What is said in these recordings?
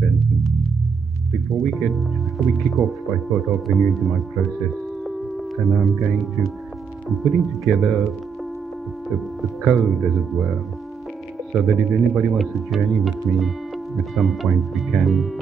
Benson. Before we get, before we kick off, I thought I'll bring you into my process, and I'm going to, I'm putting together the, the code, as it were, so that if anybody wants to journey with me, at some point we can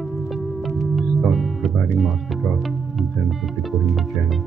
start providing masterclass in terms of recording your journey,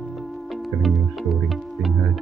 telling your story, being heard.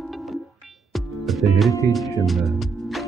But the heritage and the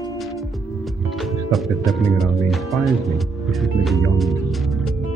stuff that's happening around me inspires me, pushes me beyond,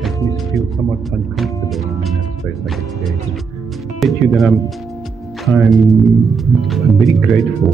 makes me feel somewhat uncomfortable in that space I get created. I bet you that I'm, I'm, I'm very grateful,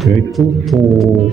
grateful for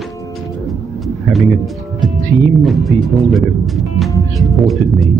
having a, a team of people that have supported me.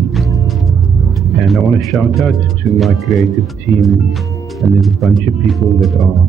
And I want to shout out to my creative team, and there's a bunch of people that are,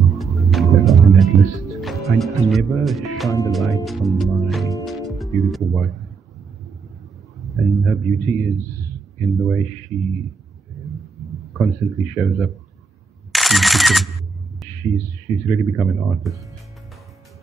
on that list. I, I never shine the light on my beautiful wife. And her beauty is in the way she constantly shows up. She's, she's really become an artist.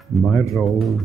My role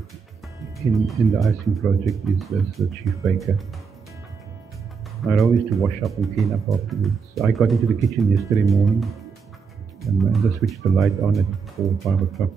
in, in the icing project is as the chief baker. My role is to wash up and clean up afterwards. I got into the kitchen yesterday morning and as I switched the light on at 4 or 5 o'clock,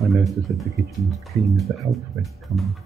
I noticed that the kitchen was clean as the alphabet come.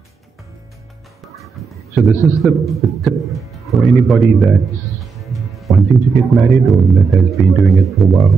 So this is the, the tip for anybody that's wanting to get married or that has been doing it for a while.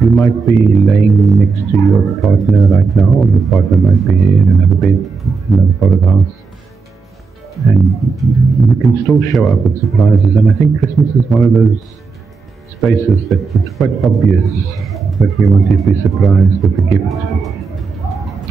You might be laying next to your partner right now, or your partner might be in another bed, another part of the house. And you can still show up with surprises. And I think Christmas is one of those spaces that it's quite obvious that we want to be surprised with a gift.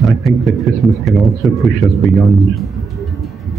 I think that Christmas can also push us beyond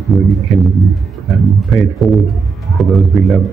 where we can um, pay it forward for those we love